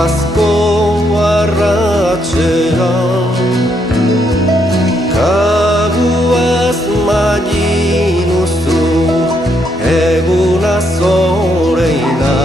Pasko arratxean Kaguaz maginuzu Eguna zoreina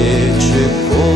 Etxeko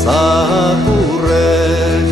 zakurrek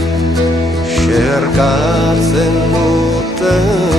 Xerkatzen dutena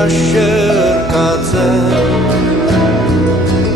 orein aserkatzen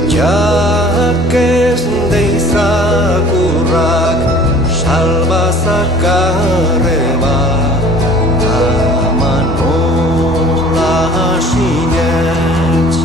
Jak ez deizakurrak salbazakarreba Aman nola hasinez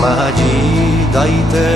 Magi daite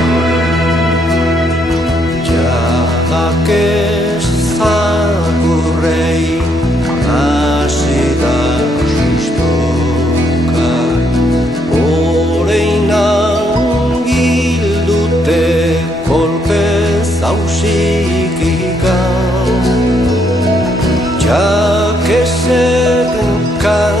Kang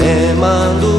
é Kang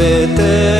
Εντάξει.